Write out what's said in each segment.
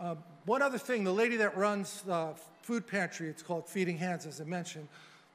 Uh, one other thing, the lady that runs the food pantry, it's called Feeding Hands, as I mentioned,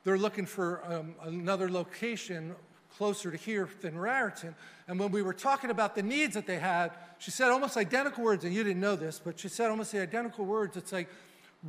they're looking for um, another location closer to here than Raritan. And when we were talking about the needs that they had, she said almost identical words, and you didn't know this, but she said almost the identical words. It's like,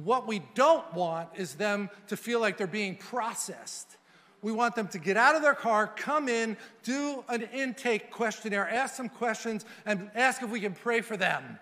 what we don't want is them to feel like they're being processed. We want them to get out of their car, come in, do an intake questionnaire, ask some questions, and ask if we can pray for them.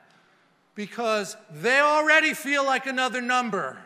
Because they already feel like another number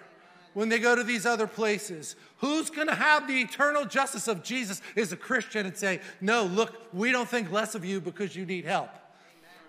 when they go to these other places. Who's going to have the eternal justice of Jesus is a Christian and say, No, look, we don't think less of you because you need help.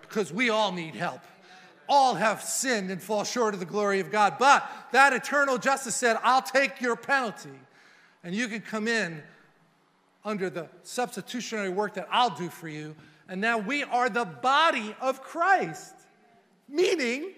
Because we all need help. All have sinned and fall short of the glory of God. But that eternal justice said, I'll take your penalty. And you can come in under the substitutionary work that I'll do for you. And now we are the body of Christ, meaning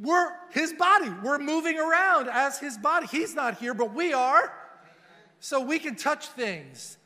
we're his body. We're moving around as his body. He's not here, but we are. So we can touch things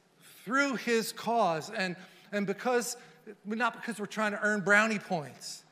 through his cause. And, and because, not because we're trying to earn brownie points,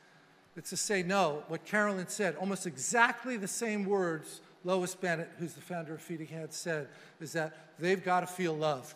it's to say, no, what Carolyn said, almost exactly the same words Lois Bennett, who's the founder of Feeding Hands, said, is that they've got to feel loved.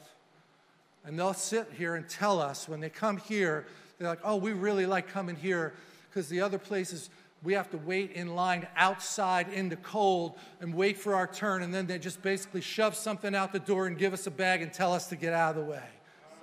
And they'll sit here and tell us when they come here, they're like, oh, we really like coming here because the other places we have to wait in line outside in the cold and wait for our turn, and then they just basically shove something out the door and give us a bag and tell us to get out of the way,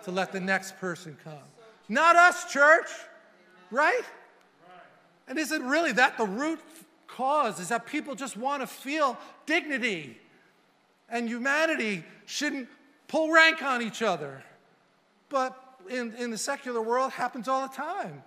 to let the next person come. Not us, church, right? And isn't really that the root cause? Is that people just want to feel dignity, and humanity shouldn't pull rank on each other. But in, in the secular world, happens all the time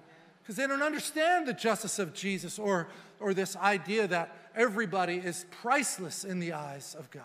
because they don't understand the justice of Jesus or, or this idea that everybody is priceless in the eyes of God.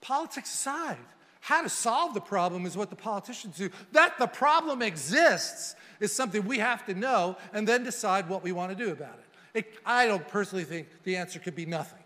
Politics aside, how to solve the problem is what the politicians do. That the problem exists is something we have to know and then decide what we want to do about it. it I don't personally think the answer could be nothing.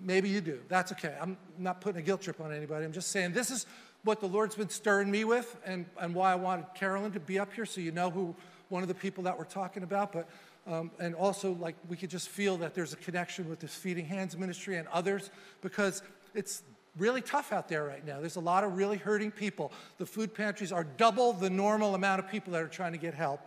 Maybe you do. That's okay. I'm not putting a guilt trip on anybody. I'm just saying this is what the Lord's been stirring me with and, and why I wanted Carolyn to be up here so you know who one of the people that we're talking about. But um, and also like we could just feel that there's a connection with this Feeding Hands ministry and others because it's really tough out there right now. There's a lot of really hurting people. The food pantries are double the normal amount of people that are trying to get help,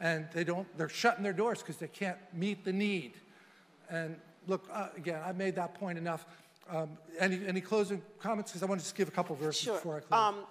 and they don't. They're shutting their doors because they can't meet the need. And look, uh, again, I made that point enough. Um, any, any closing comments? Because I want to just give a couple verses sure. before I close. Um,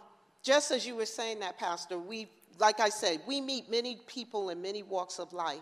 just as you were saying that, Pastor, we, like I said, we meet many people in many walks of life.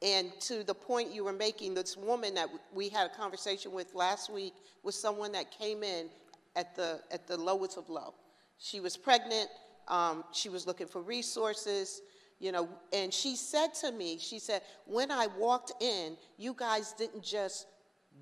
And to the point you were making, this woman that we had a conversation with last week was someone that came in at the, at the lowest of low. She was pregnant, um, she was looking for resources, you know, and she said to me, she said, when I walked in, you guys didn't just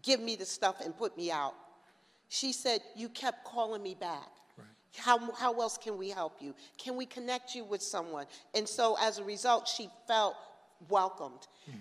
give me the stuff and put me out. She said, You kept calling me back. Right. How, how else can we help you? Can we connect you with someone? And so as a result, she felt welcomed. Mm-hmm.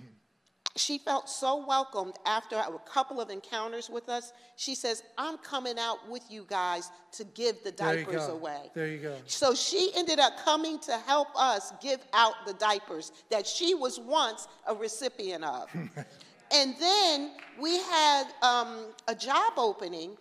She felt so welcomed after a couple of encounters with us. She says, I'm coming out with you guys to give the diapers there away. There you go. So she ended up coming to help us give out the diapers that she was once a recipient of. And then we had um, a job opening,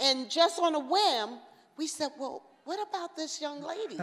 and just on a whim, we said, Well, what about this young lady?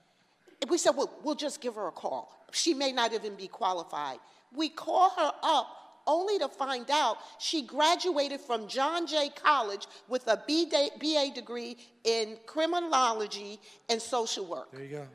we said, Well, we'll just give her a call. She may not even be qualified. We call her up only to find out she graduated from John Jay College with a BA degree in criminology and social work. There you go.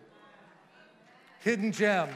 Hidden gem.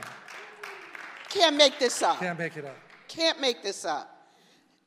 Can't make this up. Can't make it up. Can't make this up.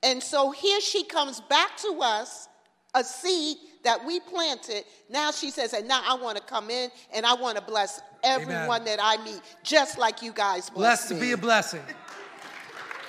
And so here she comes back to us, a seed that we planted. Now she says, and now I want to come in and I want to bless everyone Amen. that I meet, just like you guys bless me. Blessed to be a blessing.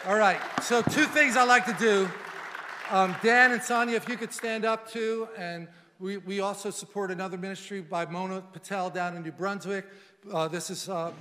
All right, so two things I like to do. Um, Dan and Sonia, if you could stand up too, and we, we also support another ministry by Mona Patel down in New Brunswick. Uh, this is uh,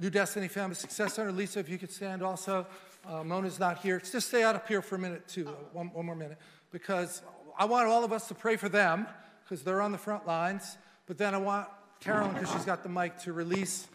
New Destiny Family Success Center. Lisa, if you could stand also. Uh, Mona's not here. Just stay out up here for a minute, too, uh, one, one more minute, because I want all of us to pray for them, because they're on the front lines. But then I want Carolyn, because she's got the mic, to release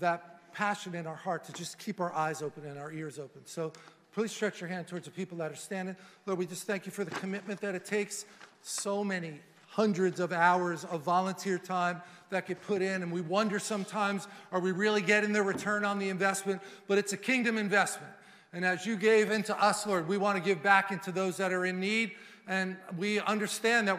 that passion in our heart to just keep our eyes open and our ears open. So please stretch your hand towards the people that are standing. Lord, we just thank you for the commitment that it takes. So many hundreds of hours of volunteer time that get put in, and we wonder sometimes, are we really getting the return on the investment? But it's a kingdom investment. And as you gave into us, Lord, we want to give back into those that are in need. And we understand that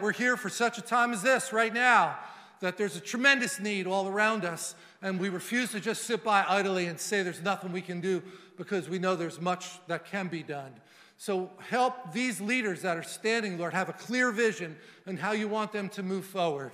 we're here for such a time as this right now, that there's a tremendous need all around us. And we refuse to just sit by idly and say there's nothing we can do because we know there's much that can be done. So help these leaders that are standing, Lord, have a clear vision and how you want them to move forward.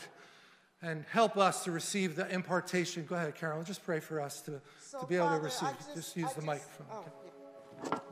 And help us to receive the impartation. Go ahead, Carol. Just pray for us to, So, to be able to receive. Just, just- use I the just- microphone. oh, okay. yeah.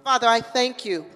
Father, I thank you.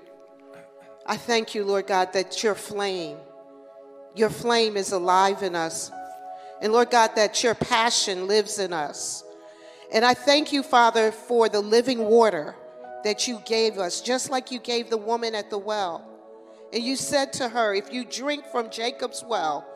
I thank you, Lord God, that your flame, your flame is alive in us. And Lord God, that your passion lives in us. And I thank you, Father, for the living water that you gave us, just like you gave the woman at the well. And you said to her, If you drink from Jacob's well,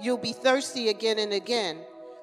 you'll be thirsty again and again.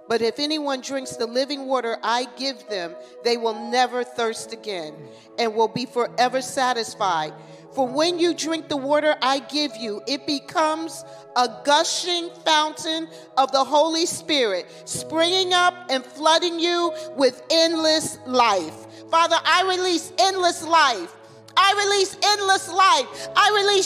But if anyone drinks the living water I give them, they will never thirst again and will be forever satisfied. For when you drink the water I give you, it becomes a gushing fountain of the Holy Spirit, springing up and flooding you with endless life. Father, I release endless life. I release endless life. I release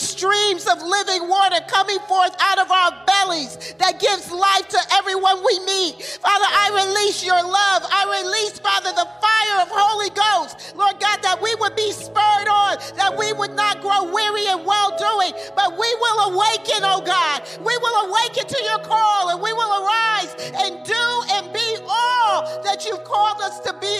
streams of living water coming forth out of our bellies that gives life to everyone we meet. Father, I release your love. I release, Father, the fire of Holy Ghost. Lord God, that we would be spurred on, that we would not grow weary in well doing, but we will awaken, oh God. We will awaken to your call and we will arise and do and be all that you've called us to be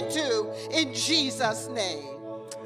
and do in Jesus' name.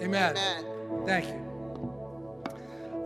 Amen. Amen. Thank you.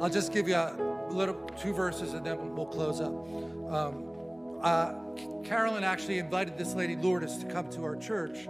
I'll just give you a little two verses and then we'll close up. Um, uh, Carolyn actually invited this lady Lourdes to come to our church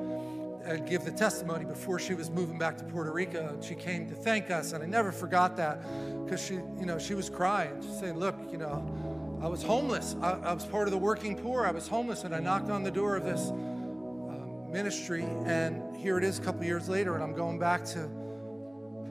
and give the testimony before she was moving back to Puerto Rico, and she came to thank us. And I never forgot that because she, you know, she was crying, She's saying, "Look, you know, I was homeless. I, I was part of the working poor. I was homeless, and I knocked on the door of this um, ministry, and here it is a couple years later, and I'm going back to."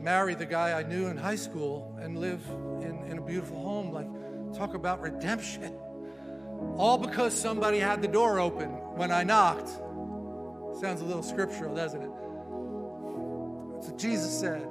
Marry the guy I knew in high school and live in, in a beautiful home. Like, talk about redemption. All because somebody had the door open when I knocked. Sounds a little scriptural, doesn't it? What Jesus said.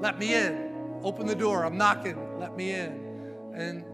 Let me in. Open the door. I'm knocking. Let me in. And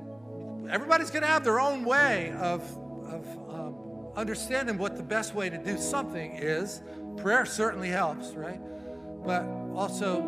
everybody's going to have their own way of, of um, understanding what the best way to do something is. Prayer certainly helps, right? But also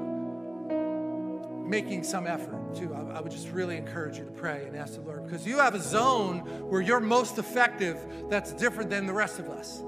making some effort too. I, I would just really encourage you to pray and ask the Lord because you have a zone where you're most effective that's different than the rest of us.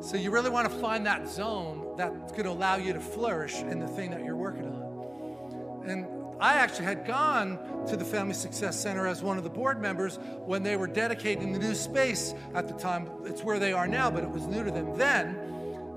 So you really want to find that zone that's going to allow you to flourish in the thing that you're working on. And I actually had gone to the Family Success Center as one of the board members when they were dedicating the new space at the time. It's where they are now, but it was new to them then.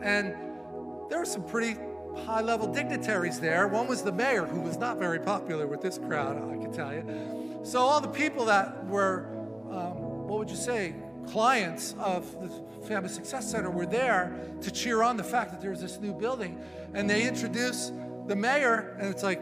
And there were some pretty high level dignitaries there. One was the mayor, who was not very popular with this crowd, I can tell you. So, all the people that were, um, what would you say, clients of the Family Success Center were there to cheer on the fact that there was this new building. And they introduce the mayor, and it's like,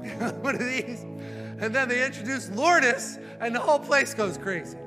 what are these? And then they introduce Lourdes, and the whole place goes crazy,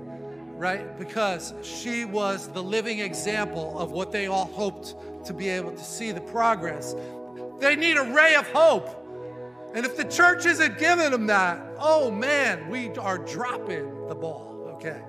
right? Because she was the living example of what they all hoped to be able to see the progress. They need a ray of hope. And if the church isn't giving them that, oh man, we are dropping the ball, okay?